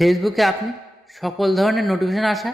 ফেসবুকে আপনি সকল ধরনের নোটিফিকেশান আসা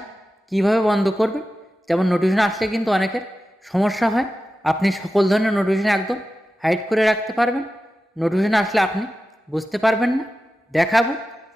কীভাবে বন্ধ করবেন? যেমন নোটিফিকেশান আসলে কিন্তু অনেকের সমস্যা হয়। আপনি সকল ধরনের নোটিফিকেশান একদম হাইড করে রাখতে পারবেন। নোটিফিকেশান আসলে আপনি বুঝতে পারবেন না। দেখাবো।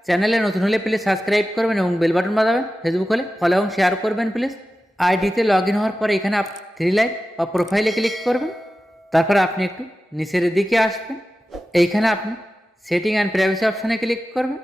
চ্যানেলে নতুন হলে প্লিজ সাবস্ক্রাইব করবেন এবং বেল বাটন বাজাবেন। ফেসবুক হলে ফলো এবং শেয়ার করবেন প্লিজ আইডিতে লগ ইন হওয়ার পরে এখানে আপনি থ্রি লাইন বা প্রোফাইলে ক্লিক করবেন। তারপর আপনি একটু নিচের দিকে আসবেন। এইখানে আপনি সেটিং অ্যান্ড প্রাইভেসি অপশানে ক্লিক করবেন।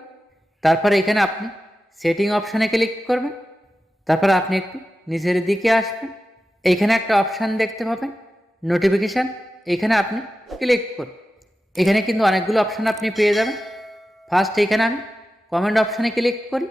তারপর এখানে আপনি সেটিং অপশানে ক্লিক করবেন। তারপর আপনি একটু নিচের দিকে আসবেন। এইখানে একটা অপশান দেখতে পাবেন নোটিফিকেশান এখানে আপনি ক্লিক করুন। এখানে কিন্তু অনেকগুলো অপশান আপনি পেয়ে যাবেন। ফার্স্ট এখানে আমি কমেন্ট অপশানে ক্লিক করি।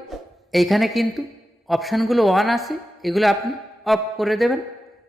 এইখানে কিন্তু অপশানগুলো অন আছে, এগুলো আপনি অফ করে দেবেন।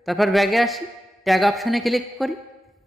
তারপর ব্যাগে আসি ট্যাগ অপশানে ক্লিক করি।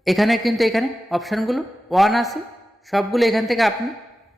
এখানে কিন্তু এখানে অপশানগুলো অন আছে, সবগুলো এখান থেকে আপনি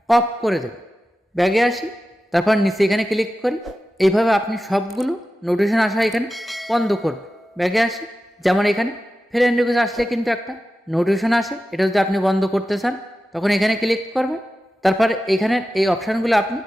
অফ করে দেবেন। ব্যাগে আসি, তারপর নিচে এখানে ক্লিক করি। এইভাবে আপনি সবগুলো নোটিশন আসা এখানে বন্ধ করবেন। ব্যাগে আসি, যেমন এখানে ফ্রেন্ড রিকোয়েস্ট আসলে কিন্তু একটা নোটিফিকেশন আসে, এটা যদি আপনি বন্ধ করতে চান, তখন এখানে ক্লিক করবেন। তারপর এখানে এই অপশানগুলো আপনি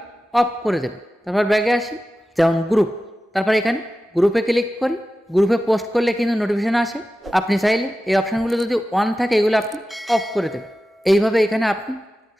অফ করে দেবেন। তারপর ব্যাগে আসি, যেমন গ্রুপ তারপর এখানে গ্রুপে ক্লিক করি। গ্রুপে পোস্ট করলে কিন্তু নোটিফিকেশান আসে। আপনি চাইলে এই অপশানগুলো যদি অন থাকে, এগুলো আপনি অফ করে দেবেন। এইভাবে এখানে আপনি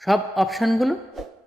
সব অপশানগুলো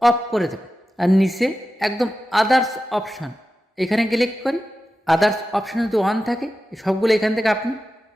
অফ করে দেবেন আর নিচে একদম আদার্স অপশান এখানে ক্লিক করি আদার্স অপশান যদি অন থাকে সবগুলো এখান থেকে আপনি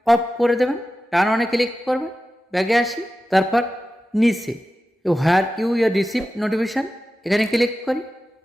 অফ করে দেবেন। টার্ন অনে ক্লিক করবেন, ব্যাগে আসি, তারপর নিচে। Where you year receive notification এখানে ক্লিক করি।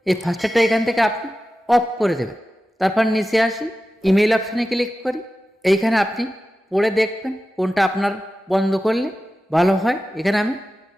এই ফার্স্টারটা এখান থেকে আপনি অফ করে দেবেন। তারপর নিচে আসি ইমেল অপশানে ক্লিক করি। এইখানে আপনি পড়ে দেখবেন কোনটা আপনার বন্ধ করলে ভালো হয়। এখানে আমি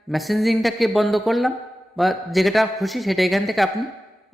মেসেঞ্জিংটাকে বন্ধ করলাম। বা যেটা খুশি সেটা এখান থেকে আপনি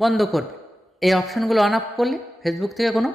বন্ধ করবেন। এই অপশানগুলো অন অফ করলে ফেসবুক থেকে কোনো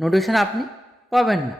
নোটিফিকেশান আপনি পাবেন না।